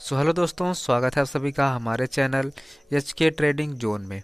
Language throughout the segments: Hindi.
सो हेलो दोस्तों, स्वागत है आप सभी का हमारे channel H K trading zone में।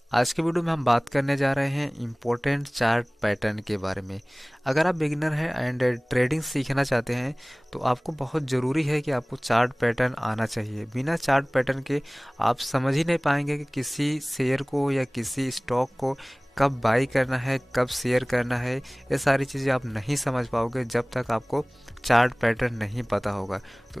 आज के वीडियो में हम बात करने जा रहे हैं इम्पोर्टेंट चार्ट पैटर्न के बारे में। अगर आप बिगिनर हैं एंड ट्रेडिंग सीखना चाहते हैं तो आपको बहुत ज़रूरी है कि आपको चार्ट पैटर्न आना चाहिए। बिना चार्ट पैटर्न के आप समझ ही नहीं पाएँगे कि किसी शेयर को या किसी स्टॉक को कब बाई करना है, कब शेयर करना है, ये सारी चीज़ें आप नहीं समझ पाओगे जब तक आपको चार्ट पैटर्न नहीं पता होगा। तो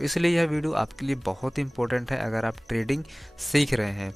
इसलिए यह वीडियो आपके लिए बहुत इंपॉर्टेंट है अगर आप ट्रेडिंग सीख रहे हैं।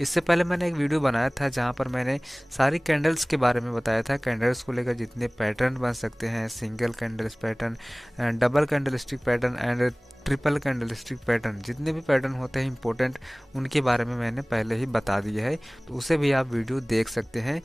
इससे पहले मैंने एक वीडियो बनाया था जहाँ पर मैंने सारी कैंडल्स के बारे में बताया था। कैंडल्स को लेकर जितने पैटर्न बन सकते हैं single candles pattern double candlestick pattern and triple candlestick pattern, जितने भी पैटर्न होते हैं इंपॉर्टेंट उनके बारे में मैंने पहले ही बता दिया है तो उसे भी आप वीडियो देख सकते हैं।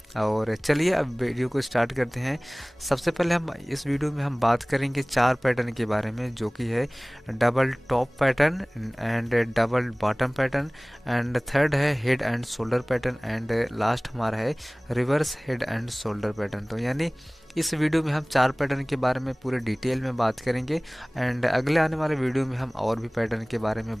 और चलिए अब वीडियो को स्टार्ट करते हैं। सबसे पहले हम इस वीडियो में हम बात करेंगे चार पैटर्न के बारे में, जो कि है double top pattern and double bottom pattern and third है head and shoulder pattern and last हमारा है reverse head and shoulder pattern तो यानी इस वीडियो में हम चार पैटर्न के बारे में पूरे डिटेल में बात करेंगे एंड अगले आने वाले वीडियो में हम और भी पैटर्न के बारे में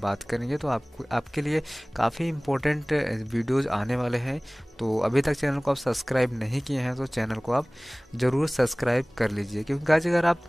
बात करेंगे। तो आपको, आपके लिए काफ़ी इम्पोर्टेंट वीडियोज़ आने वाले हैं। तो अभी तक चैनल को आप सब्सक्राइब नहीं किए हैं तो चैनल को आप ज़रूर सब्सक्राइब कर लीजिए। क्योंकि आज अगर आप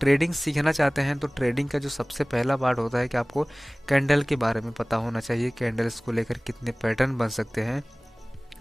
ट्रेडिंग सीखना चाहते हैं तो ट्रेडिंग का जो सबसे पहला पार्ट होता है कि आपको कैंडल के बारे में पता होना चाहिए कैंडल्स को लेकर कितने पैटर्न बन सकते हैं।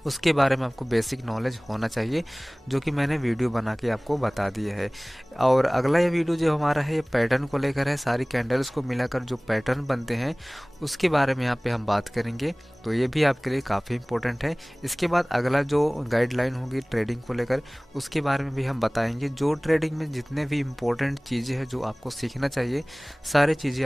उसके बारे में आपको बेसिक नॉलेज होना चाहिए, जो कि मैंने वीडियो बना के आपको बता दिया है। और अगला ये वीडियो जो हमारा है, ये पैटर्न को लेकर है, सारी कैंडल्स को मिलाकर जो पैटर्न बनते हैं, उसके बारे में यहाँ पे हम बात करेंगे। तो ये भी आपके लिए काफ़ी इंपॉर्टेंट है। इसके बाद अगला जो गाइडलाइन होगी ट्रेडिंग को लेकर, उसके बारे में भी हम बताएँगे। जो ट्रेडिंग में जितने भी इम्पोर्टेंट चीज़ें हैं, जो आपको सीखना चाहिए, सारी चीज़ें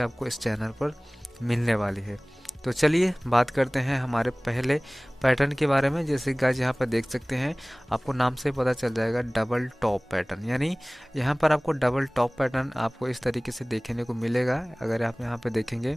आपको इस चैनल पर मिलने वाली है। तो चलिए बात करते हैं हमारे पहले पैटर्न के बारे में। जैसे गाज यहाँ पर देख सकते हैं, आपको नाम से पता चल जाएगा डबल टॉप पैटर्न। यानी यहाँ पर आपको डबल टॉप पैटर्न आपको इस तरीके से देखने को मिलेगा। अगर आप यहाँ पर देखेंगे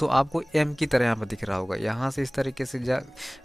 तो आपको एम की तरह यहाँ पर दिख रहा होगा। यहाँ से इस तरीके से जा,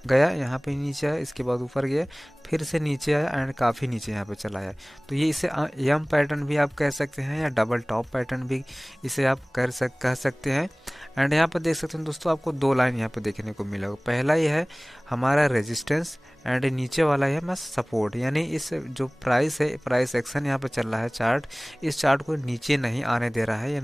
गया, यहाँ पे नीचे आया, इसके बाद ऊपर गया, फिर से नीचे आया एंड काफ़ी नीचे यहाँ पे चला आया तो ये इसे एम पैटर्न भी आप कह सकते हैं या डबल टॉप पैटर्न भी इसे आप कर सक, कह सकते हैं। एंड यहाँ पर देख सकते हैं दोस्तों, आपको दो लाइन यहाँ पर देखने को मिलेगा पहला ये है हमारा रेजिस्टेंस एंड नीचे वाला है मैं सपोर्ट यानी इस जो प्राइस है प्राइस एक्शन यहाँ पे चल रहा है चार्ट इस चार्ट को नीचे नहीं आने दे रहा है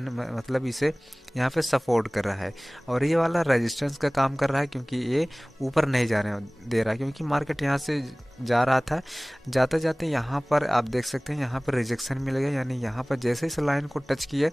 मतलब इसे यहाँ पे सपोर्ट कर रहा है। और ये वाला रेजिस्टेंस का काम कर रहा है क्योंकि ये ऊपर नहीं जाने दे रहा है, क्योंकि मार्केट यहाँ से जा रहा था। जाते जाते यहाँ पर आप देख सकते हैं, यहाँ पर रिजेक्शन मिल गया, यानी यहाँ पर जैसे इस लाइन को टच किया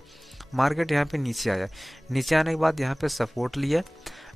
मार्केट यहाँ पे नीचे आया। नीचे आने के बाद यहाँ पे सपोर्ट लिया।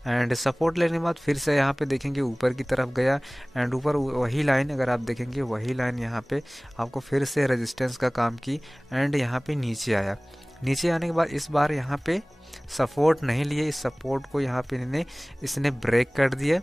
एंड सपोर्ट लेने के बाद फिर से यहाँ पे देखेंगे ऊपर की तरफ़ गया। एंड ऊपर वही लाइन अगर आप देखेंगे, वही लाइन यहाँ पे आपको फिर से रेजिस्टेंस का काम की। एंड यहाँ पे नीचे आया। नीचे आने के बाद इस बार यहाँ पे सपोर्ट नहीं लिए। इस सपोर्ट को यहाँ पे इन्हें, इसने ब्रेक कर दिया।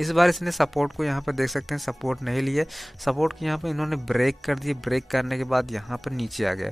इस बार इसने सपोर्ट को यहाँ पर देख सकते हैं सपोर्ट नहीं लिए। सपोर्ट को यहाँ पर इन्होंने ब्रेक कर दिए ब्रेक करने के बाद यहाँ पर नीचे आ गया।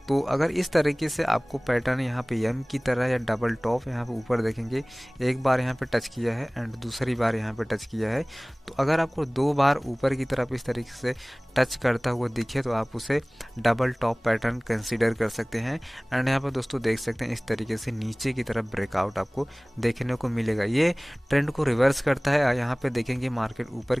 तो अगर इस तरीके से आपको पैटर्न यहाँ पे एम की तरह या डबल टॉप यहाँ पे ऊपर देखेंगे, एक बार यहाँ पे टच किया है एंड दूसरी बार यहाँ पे टच किया है तो अगर आपको दो बार ऊपर की तरफ़ इस तरीके से टच करता हुआ दिखे तो आप उसे डबल टॉप पैटर्न कंसीडर कर सकते हैं एंड यहाँ पर दोस्तों देख सकते हैं इस तरीके से नीचे की तरफ़ ब्रेकआउट आपको देखने को मिलेगा। ये ट्रेंड को रिवर्स करता है, यहाँ पर देखेंगे मार्केट ऊपर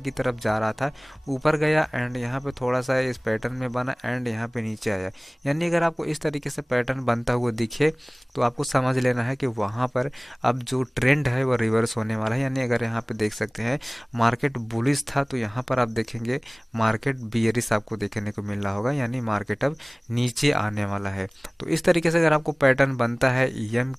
की तरफ़ जा रहा था, ऊपर गया एंड यहाँ पर थोड़ा सा इस पैटर्न में बना एंड यहाँ पर नीचे आया। यानी अगर आपको इस तरीके से पैटर्न बनता हुआ दिखे तो आपको समझ लेना है कि वहाँ पर अब जो ट्रेंड है, वो रिवर्स होने वाला है। यानी अगर यहाँ पे देख सकते हैं, मार्केट बुलिस था तो यहाँ पर आप देखेंगे मार्केट बियरिस आपको देखने को मिल रहा होगा। यानी मार्केट अब नीचे आने वाला है। तो इस तरीके से अगर आपको पैटर्न बनता है एम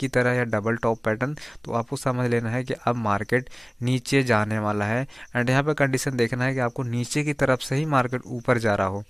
की तरह या डबल टॉप पैटर्न तो आपको समझ लेना है कि अब मार्केट नीचे जाने वाला है। एंड यहाँ पर कंडीशन देखना है कि आपको नीचे की तरफ़ से ही मार्केट ऊपर जा रहा हो।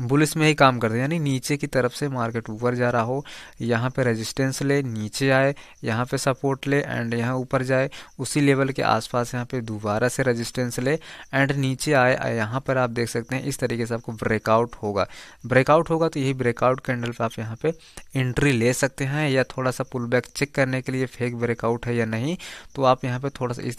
बुलिस में ही काम करते हैं, यानी नीचे की तरफ़ से मार्केट ऊपर जा रहा हो, यहाँ पे रेजिस्टेंस ले, नीचे आए, यहाँ पे सपोर्ट ले एंड यहाँ ऊपर जाए, उसी लेवल के आसपास यहाँ पे दोबारा से रेजिस्टेंस ले एंड नीचे आए यहाँ पर आप देख सकते हैं, इस तरीके से आपको ब्रेकआउट होगा। ब्रेकआउट होगा तो यही ब्रेकआउट कैंडल पर आप यहाँ पर एंट्री ले सकते हैं, या थोड़ा सा पुल बैक चेक करने के लिए फेक ब्रेकआउट है या नहीं तो आप यहाँ पर थोड़ा सा इस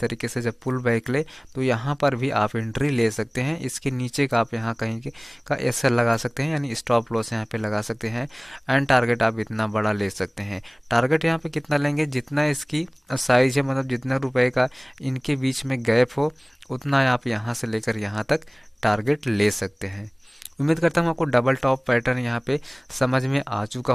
तरीके से जब पुल बैक ले तो यहाँ पर भी आप एंट्री ले सकते हैं, इसके नीचे का आप यहाँ कहीं का एसएल लगा सकते हैं, यानी स्टॉप लॉस यहाँ पे लगा सकते हैं एंड टारगेट आप इतना बड़ा ले सकते हैं। टारगेट यहाँ पे कितना लेंगे? जितना इसकी साइज़ है मतलब जितना रुपए का इनके बीच में गैप हो, उतना आप यहाँ से लेकर यहाँ तक टारगेट ले सकते हैं। उम्मीद करता हूँ आपको डबल टॉप पैटर्न यहाँ पे समझ में आ चुका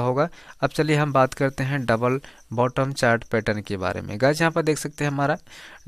होगा। अब चलिए हम बात करते हैं डबल बॉटम चार्ट पैटर्न के बारे में। गैस यहाँ पर देख सकते हैं हमारा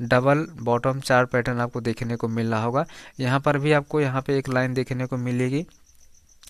डबल बॉटम चार्ट पैटर्न आपको देखने को मिल रहा होगा। यहाँ पर भी आपको यहाँ पे एक लाइन देखने को मिलेगी।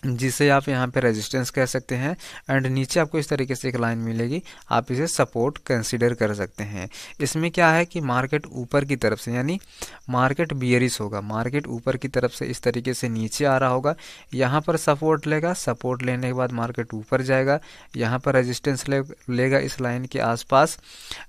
जिसे आप यहाँ पे रेजिस्टेंस कह सकते हैं एंड नीचे आपको इस तरीके से एक लाइन मिलेगी। आप इसे सपोर्ट कंसीडर कर सकते हैं। इसमें क्या है कि मार्केट ऊपर की तरफ़ से यानी मार्केट बियरिस होगा। मार्केट ऊपर की तरफ़ से इस तरीके से नीचे आ रहा होगा। यहाँ पर सपोर्ट लेगा। सपोर्ट लेने के बाद मार्केट ऊपर जाएगा। यहाँ पर रजिस्टेंस ले, लेगा इस लाइन के आसपास।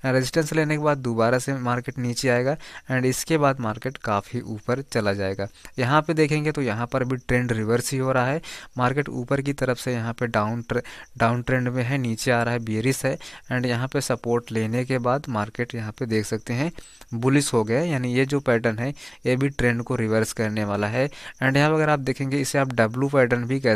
रजिस्टेंस लेने के बाद दोबारा से मार्केट नीचे आएगा एंड इसके बाद मार्केट काफ़ी ऊपर चला जाएगा। यहाँ पर देखेंगे तो यहाँ पर भी ट्रेंड रिवर्स ही हो रहा है। मार्केट ऊपर की तरफ़ से यहाँ पे डाउन ट्रे, डाउन ट्रेंड में है नीचे आ रहा है बियरिस है एंड यहाँ पे सपोर्ट लेने के बाद मार्केट यहाँ पे देख सकते हैं बुलिस हो गया यानी ये जो पैटर्न है ये भी ट्रेंड को रिवर्स करने वाला है एंड यहाँ अगर आप देखेंगे इसे आप डब्लू पैटर्न भी कह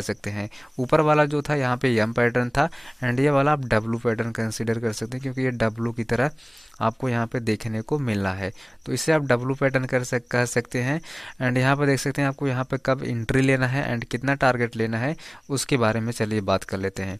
सकते हैं। ऊपर वाला जो था यहाँ पे यम पैटर्न था एंड ये वाला आप डब्लू पैटर्न कंसिडर कर सकते हैं क्योंकि ये डब्लू की तरह आपको यहाँ पे देखने को मिल है। तो इसे आप डब्लू पैटर्न कर सक, कह सकते हैं। एंड यहाँ पर देख सकते हैं आपको यहाँ पे कब एंट्री लेना है एंड कितना टारगेट लेना है, उसके बारे में चलिए बात कर लेते हैं।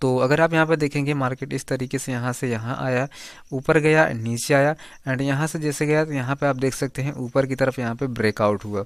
तो अगर आप यहाँ पर देखेंगे मार्केट इस तरीके से यहाँ से यहाँ आया, ऊपर गया, नीचे आया एंड यहाँ से जैसे गया तो यहाँ पे आप देख सकते हैं ऊपर की तरफ़ यहाँ पे ब्रेकआउट हुआ।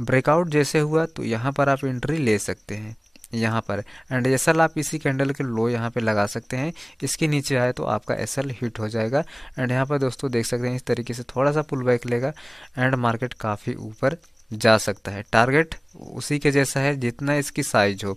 ब्रेकआउट जैसे हुआ तो यहाँ पर आप एंट्री ले सकते हैं। यहाँ पर। एंड एस आप इसी कैंडल के लो यहाँ पे लगा सकते हैं। इसके नीचे आए तो आपका एसएल हिट हो जाएगा। एंड यहाँ पर दोस्तों देख सकते हैं इस तरीके से थोड़ा सा पुल बैक लेगा। एंड मार्केट काफ़ी ऊपर जा सकता है। टारगेट उसी के जैसा है जितना इसकी साइज़ हो।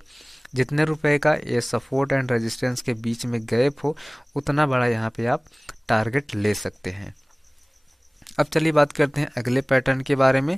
जितने रुपए का ये सपोर्ट एंड रेजिस्टेंस के बीच में गैप हो, उतना बड़ा यहाँ पे आप टारगेट ले सकते हैं। अब चलिए बात करते हैं अगले पैटर्न के बारे में।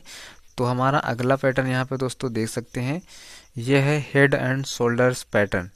तो हमारा अगला पैटर्न यहाँ पे दोस्तों देख सकते हैं। यह है हेड एंड शोल्डर्स पैटर्न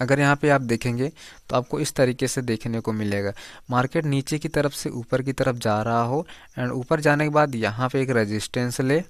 अगर यहाँ पे आप देखेंगे तो आपको इस तरीके से देखने को मिलेगा। मार्केट नीचे की तरफ़ से ऊपर की तरफ़ जा रहा हो एंड ऊपर जाने के बाद यहाँ पे एक रेजिस्टेंस ले।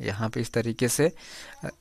यहाँ पे इस तरीके से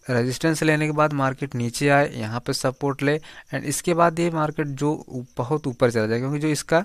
रेजिस्टेंस लेने के बाद मार्केट नीचे आए, यहाँ पे सपोर्ट ले एंड इसके बाद ये मार्केट जो बहुत ऊपर चला जाए, क्योंकि जो इसका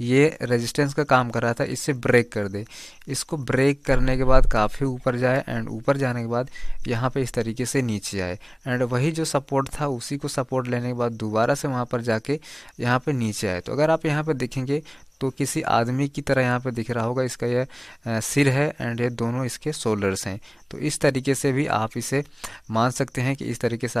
ये रेजिस्टेंस का काम कर रहा था, इससे ब्रेक कर दे। इसको ब्रेक करने के बाद काफ़ी ऊपर जाए एंड ऊपर जाने के बाद यहाँ पे इस तरीके से नीचे आए। एंड वही जो सपोर्ट था, उसी को सपोर्ट लेने के बाद दोबारा से वहाँ पर जाके यहाँ पे नीचे आए। तो अगर आप यहाँ पे देखेंगे तो किसी आदमी की तरह यहाँ पे दिख रहा होगा, इसका यह सिर है एंड ये दोनों इसके शोल्डर्स हैं। तो इस तरीके से भी आप इसे मान सकते हैं कि इस तरीके से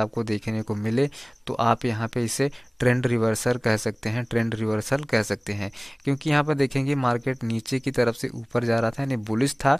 आपको देखने को मिले तो आप यहाँ पे इसे ट्रेंड रिवर्सल कह सकते हैं, ट्रेंड रिवर्सल कह सकते हैं। क्योंकि यहाँ पर देखेंगे मार्केट नीचे की तरफ़ से ऊपर जा रहा था, यानी बुलिश था।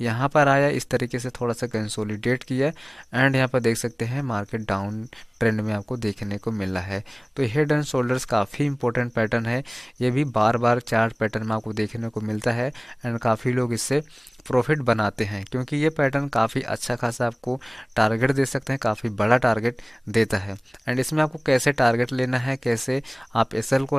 यहाँ पर आया, इस तरीके से थोड़ा सा कंसोलिडेट किया, एंड यहाँ पर देख सकते हैं मार्केट डाउन ट्रेंड में आपको देखने को मिल रहा है। तो हेड एंड शोल्डर्स काफ़ी इंपॉर्टेंट पैटर्न है। ये भी बार बार चार्ट पैटर्न में आपको देखने को मिलता है, एंड काफ़ी लोग इससे प्रॉफिट बनाते हैं, क्योंकि ये पैटर्न काफ़ी अच्छा खासा आपको टारगेट दे सकते हैं, काफ़ी बड़ा टारगेट देता है। एंड इसमें आपको कैसे टारगेट लेना है कैसे आप एसएल को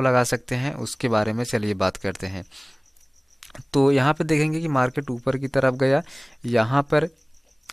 लगा सकते हैं, उसके बारे में चलिए बात करते हैं। तो यहाँ पे देखेंगे कि मार्केट ऊपर की तरफ़ गया, यहाँ पर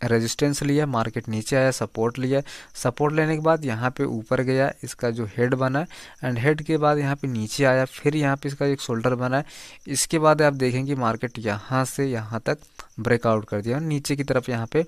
रेजिस्टेंस लिया, मार्केट नीचे आया, सपोर्ट लिया। सपोर्ट लेने के बाद यहाँ पे ऊपर गया, इसका जो हेड बना, एंड हेड के बाद यहाँ पे नीचे आया, फिर यहाँ पे इसका एक शोल्डर बना। इसके बाद आप देखेंगे मार्केट यहाँ से यहाँ तक ब्रेकआउट कर दिया। नीचे की तरफ़ यहाँ पे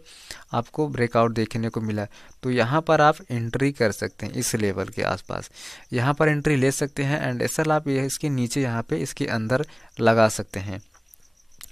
आपको ब्रेकआउट देखने को मिला तो यहाँ पर आप एंट्री कर सकते हैं इस लेवल के आसपास। यहाँ पर एंट्री ले सकते हैं एंड एसएल आप इसके नीचे यहाँ पे इसके अंदर लगा सकते हैं।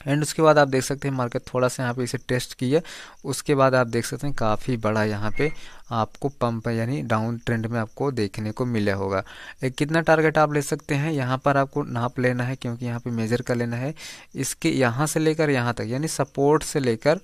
एंड उसके बाद आप देख सकते हैं मार्केट थोड़ा सा यहाँ पे इसे टेस्ट किया उसके बाद आप देख सकते हैं काफ़ी बड़ा यहाँ पे आपको पंप यानी डाउन ट्रेंड में आपको देखने को मिला होगा। एक कितना टारगेट आप ले सकते हैं? यहाँ पर आपको नाप लेना है, क्योंकि यहाँ पर मेजर कर लेना है। इसके यहाँ से लेकर यहाँ तक, यानी सपोर्ट से लेकर,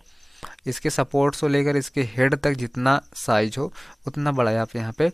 इसके सपोर्ट से लेकर इसके हेड तक जितना साइज़ हो, उतना बड़ा आप यहाँ पे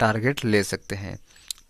टारगेट ले सकते हैं।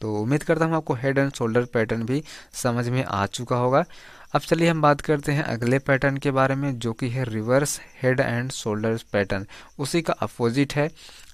तो उम्मीद करता हूँ आपको हेड एंड शोल्डर पैटर्न भी समझ में आ चुका होगा। अब चलिए हम बात करते हैं अगले पैटर्न के बारे में, जो कि है reverse head and shoulders pattern उसी का अपोजिट है।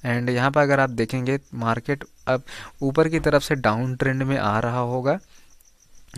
एंड यहाँ पर अगर आप देखेंगे मार्केट अब ऊपर की तरफ़ से डाउन ट्रेंड में आ रहा होगा।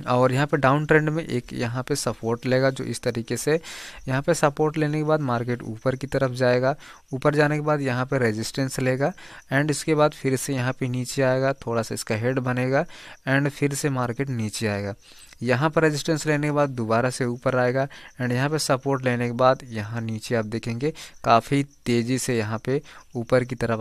और यहाँ पे डाउन ट्रेंड में एक यहाँ पे सपोर्ट लेगा, जो इस तरीके से यहाँ पे सपोर्ट लेने के बाद मार्केट ऊपर की तरफ़ जाएगा। ऊपर जाने के बाद यहाँ पे रेजिस्टेंस लेगा। एंड इसके बाद फिर से यहाँ पे नीचे आएगा, थोड़ा सा इसका हेड बनेगा। एंड फिर से मार्केट नीचे आएगा। यहाँ पर रेजिस्टेंस लेने के बाद दोबारा से ऊपर आएगा एंड यहाँ पे सपोर्ट लेने के बाद यहाँ नीचे आप देखेंगे, काफ़ी तेज़ी से यहाँ पे ऊपर की तरफ़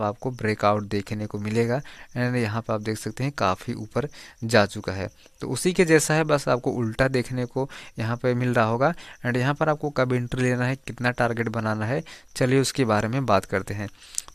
आपको ब्रेकआउट देखने को मिलेगा एंड यहाँ पर आप देख सकते हैं काफ़ी ऊपर जा चुका है। तो उसी के जैसा है, बस आपको उल्टा देखने को यहाँ पर मिल रहा होगा एंड यहाँ पर आपको कब एंट्री लेना है, कितना टारगेट बनाना है, चलिए उसके बारे में बात करते हैं।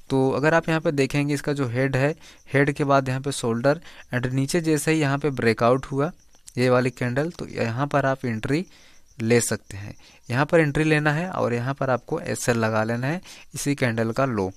तो अगर आप यहाँ पे देखेंगे, इसका जो हेड है हेड के बाद यहाँ पे शोल्डर एंड नीचे जैसे ही यहाँ पे ब्रेकआउट हुआ ये वाली कैंडल तो यहाँ पर आप एंट्री ले सकते हैं। यहाँ पर एंट्री लेना है और यहाँ पर आपको एसएल लगा लेना है इसी कैंडल का लो।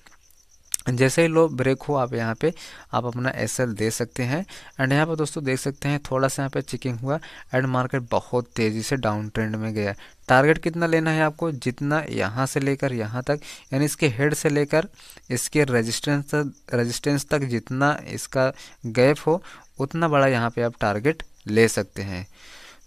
जैसे ही लो ब्रेक हो, आप यहाँ पे, आप अपना एसएल दे सकते हैं। एंड यहाँ पर दोस्तों देख सकते हैं, थोड़ा सा यहाँ पे चेकिंग हुआ एंड मार्केट बहुत तेज़ी से डाउन ट्रेंड में गया। टारगेट कितना लेना है आपको? जितना यहाँ से लेकर यहाँ तक, यानी इसके हेड से लेकर इसके रेजिस्टेंस तक रेजिस्टेंस तक जितना इसका गैप हो, उतना बड़ा यहाँ पे आप टारगेट ले सकते हैं।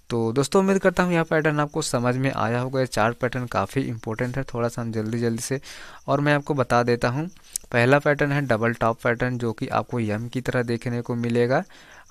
तो दोस्तों, उम्मीद करता हूँ यह पैटर्न आपको समझ में आया होगा। ये चार पैटर्न काफ़ी इंपॉर्टेंट है, थोड़ा सा हम जल्दी जल्दी से और मैं आपको बता देता हूँ। पहला पैटर्न है डबल टॉप पैटर्न जो कि आपको यम की तरह देखने को मिलेगा।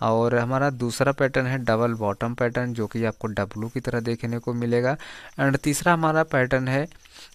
और हमारा दूसरा पैटर्न है डबल बॉटम पैटर्न जो कि आपको डब्लू की तरह देखने को मिलेगा। एंड तीसरा हमारा पैटर्न है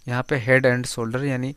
यहाँ पे हेड एंड शोल्डर यानी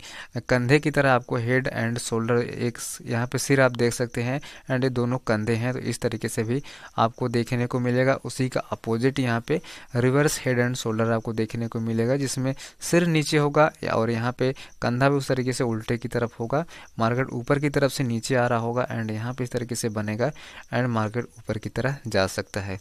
कंधे की तरह आपको हेड एंड शोल्डर एक यहाँ पे सिर आप देख सकते हैं एंड ये दोनों कंधे हैं तो इस तरीके से भी आपको देखने को मिलेगा। उसी का अपोजिट यहाँ पे रिवर्स हेड एंड शोल्डर आपको देखने को मिलेगा, जिसमें सिर नीचे होगा, और यहाँ पे कंधा भी उस तरीके से उल्टे की तरफ़ होगा मार्केट ऊपर की तरफ़ से नीचे आ रहा होगा एंड यहाँ पे इस तरीके से बनेगा एंड मार्केट ऊपर की तरह जा सकता है।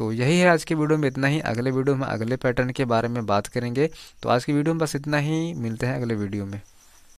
तो यही है आज के वीडियो में, इतना ही। अगले वीडियो में अगले पैटर्न के बारे में बात करेंगे। तो आज की वीडियो में बस इतना ही। मिलते हैं अगले वीडियो में।